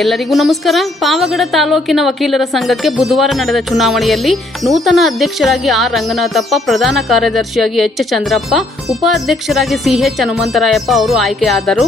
ಎಲ್ಲರಿಗೂ ನಮಸ್ಕಾರ. ಪಾವಗಡ ತಾಲೂಕಿನ ವಕೀಲರ ಸಂಘಕ್ಕೆ ಬುಧವಾರ ನಡೆದ ಚುನಾವಣೆಯಲ್ಲಿ ನೂತನ ಅಧ್ಯಕ್ಷರಾಗಿ ಆರ್ ರಂಗನಾಥಪ್ಪ, ಪ್ರಧಾನ ಕಾರ್ಯದರ್ಶಿಯಾಗಿ ಎಚ್ ಚಂದ್ರಪ್ಪ ಉಪಾಧ್ಯಕ್ಷರಾಗಿ ಸಿಎಚ್ ಹನುಮಂತರಾಯಪ್ಪ ಅವರು ಆಯ್ಕೆಯಾದರು.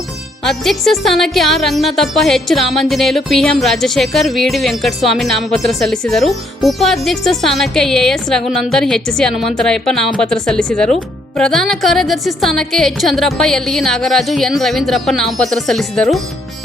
ಅಧ್ಯಕ್ಷ ಸ್ಥಾನಕ್ಕೆ R Ranganathappa, H Ramanjanelu PM Rajashekar VD Venkataswamy ನಾಮಪತ್ರ ಸಲ್ಲಿಸಿದರು. ಉಪಾಧ್ಯಕ್ಷ ಸ್ಥಾನಕ್ಕೆ AS Raghunandan, H C Hanumantharayappa ನಾಮಪತ್ರ ಸಲ್ಲಿಸಿದರು. ಪ್ರಧಾನ ಕಾರ್ಯದರ್ಶಿ ಸ್ಥಾನಕ್ಕೆ H Chandrappa LE Nagaraju, N. Ravindrappa ನಾಮಪತ್ರ ಸಲ್ಲಿಸಿದರು.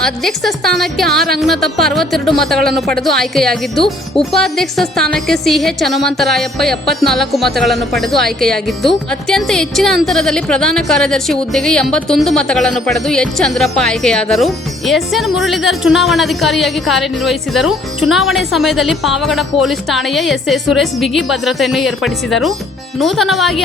ಅಧ್ಯಕ್ಷ ಸ್ಥಾನಕ್ಕೆ ಆರ್. ರಂಗನಾಥಪ್ಪ ಅರವತ್ತೆರಡು ಮತಗಳನ್ನು ಪಡೆದು ಆಯ್ಕೆಯಾಗಿದ್ದು, ಉಪಾಧ್ಯಕ್ಷ ಸ್ಥಾನಕ್ಕೆ ಸಿಎಚ್ ಹನುಮಂತರಾಯಪ್ಪ ಎಪ್ಪತ್ನಾಲ್ಕು ಮತಗಳನ್ನು ಪಡೆದು ಆಯ್ಕೆಯಾಗಿದ್ದು, ಅತ್ಯಂತ ಹೆಚ್ಚಿನ ಅಂತರದಲ್ಲಿ ಪ್ರಧಾನ ಕಾರ್ಯದರ್ಶಿ ಹುದ್ದೆಗೆ ಎಂಬತ್ತೊಂದು ಮತಗಳನ್ನು ಪಡೆದು ಎಚ್. ಚಂದ್ರಪ್ಪ ಆಯ್ಕೆಯಾದರು. ಎಸ್ಎನ್ ಮುರಳೀಧರ್ ಚುನಾವಣಾಧಿಕಾರಿಯಾಗಿ ಕಾರ್ಯನಿರ್ವಹಿಸಿದರು. ಚುನಾವಣೆ ಸಮಯದಲ್ಲಿ ಪಾವಗಡ ಪೊಲೀಸ್ ಠಾಣೆಯ ಎಸ್ಎ ಸುರೇಶ್ ಬಿಗಿ ಭದ್ರತೆಯನ್ನು ಏರ್ಪಡಿಸಿದರು. ನೂತನವಾಗಿ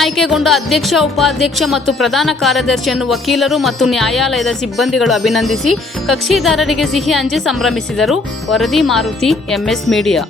ಆಯ್ಕೆಗೊಂಡ ಅಧ್ಯಕ್ಷ ಉಪಾಧ್ಯಕ್ಷ ಮತ್ತು ಪ್ರಧಾನ ಕಾರ್ಯದರ್ಶಿಯನ್ನು ವಕೀಲರು ಮತ್ತು ನ್ಯಾಯಾಲಯದ ಸಿಬ್ಬಂದಿಗಳು ಅಭಿನಂದಿಸಿ ಕಕ್ಷಿದಾರರಿಗೆ ಸಿಹಿ ಹಂಚಿ ಸಂಭ್ರಮಿಸಿದರು. ವರದಿ ಮಾರುತಿ ಎಂಎಸ್ ಮೀಡಿಯಾ.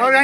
ಅವ್ರು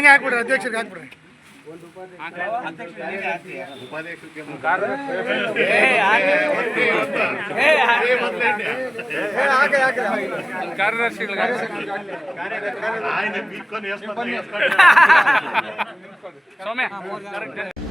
கரெக்ட்